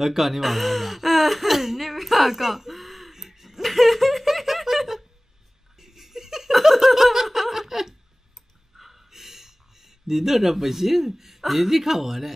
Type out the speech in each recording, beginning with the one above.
我告你妈妈吧。嗯，你不要搞。你弄这不行，你你看我的，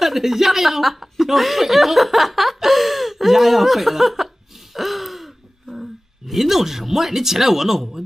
他这牙要要废了，牙要废了。你弄什么呀？你起来我弄，我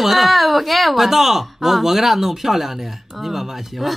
你起来我弄。哎，我给我快。到，我啊我给他弄漂亮的，你妈妈喜欢，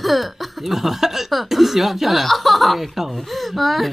你妈妈喜欢漂亮，哎，看我。哎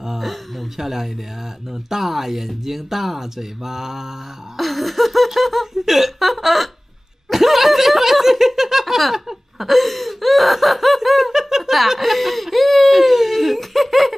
啊，弄漂亮一点，弄大眼睛、大嘴巴。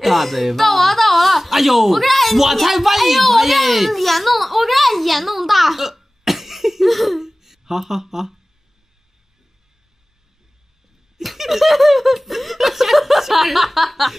大嘴巴。到我了，到我了。哎呦，我给他我才万一我给！他眼弄，我给他眼弄大。好好好。吓人，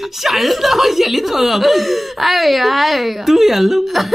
吓人，我眼里做噩梦，还有一个，还有一个。都眼愣了。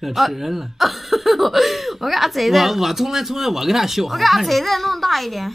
要吃人了！我给他嘴再，我我从来从来我给他修我给他看一点，嘴再弄大一点。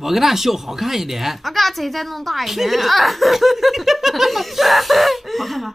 我给他修好看一点。嘴再弄大一点。好看吗？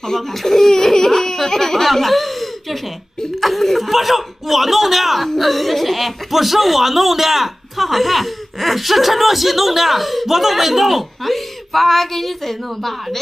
好不好看？好不好看？这谁？不是我弄的，这谁？不是我弄的，看好看？是陈卓希弄的，我都没弄。爸爸给你嘴弄大的。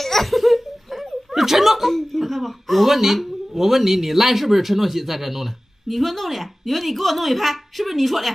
你陈卓，好看不？我问你，我问你，你来是不是陈卓希在这弄的？你说弄的，你说你给我弄一拍，是不是你说的？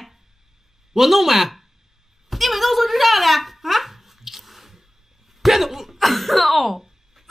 我弄没？没弄出是这样的啊？别动！哦。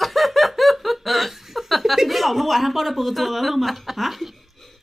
你老婆晚上抱着脖子做噩梦吗？啊？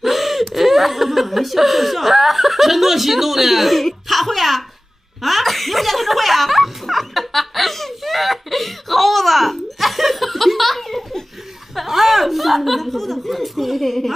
做噩梦，笑笑笑，陈卓希弄的，他会啊？啊？你们家他都会啊？猴子。啊！猴子，猴子，猴子啊！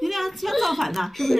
你俩想造反呢？是不是？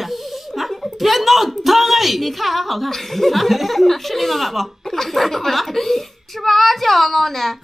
啊？别弄疼哎！你看还好看 啊？是你妈妈不？啊？是爸爸叫我弄的。哎，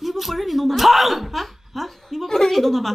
你不不是你弄的吗？疼！啊啊！你不不是你弄的吗？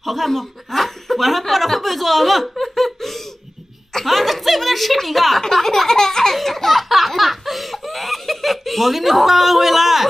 好看不？啊！晚上抱着会不会做噩梦？啊！那贼不能吃你个！我给你搬回来。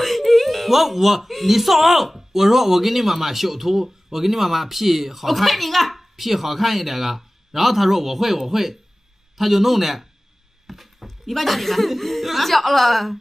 我我你送，我说我给你妈妈修图，我给你妈妈 P 好看你个！P 好看一点个。然后他说我会我会，他就弄的。你爸教你的，啊叫了。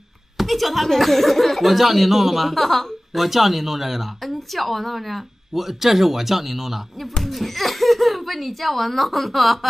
你教他们。我叫你弄了吗？我叫你弄这个的，你叫我弄的，我这是我叫你弄的。你不是你，不是你叫我弄的吗。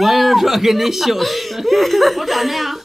我是说给你修，我长这样，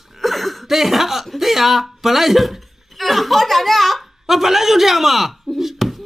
对呀对呀，本来就我长这样，啊本来就这样嘛，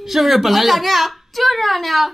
是不是？本来就这样。就这样的呀。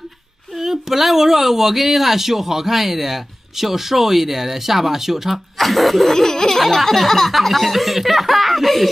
嗯，本来我说我给你他修好看一点，修瘦一点的，下巴修长，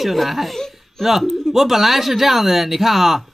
修男孩，是吧？我本来是这样的，你看啊，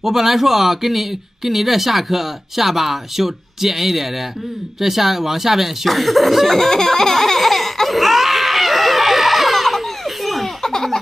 我本来说啊，给你给你这下颏下巴修尖一点的，嗯，这下往下边修，修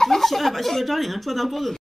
你小把小张脸上戳到脖子。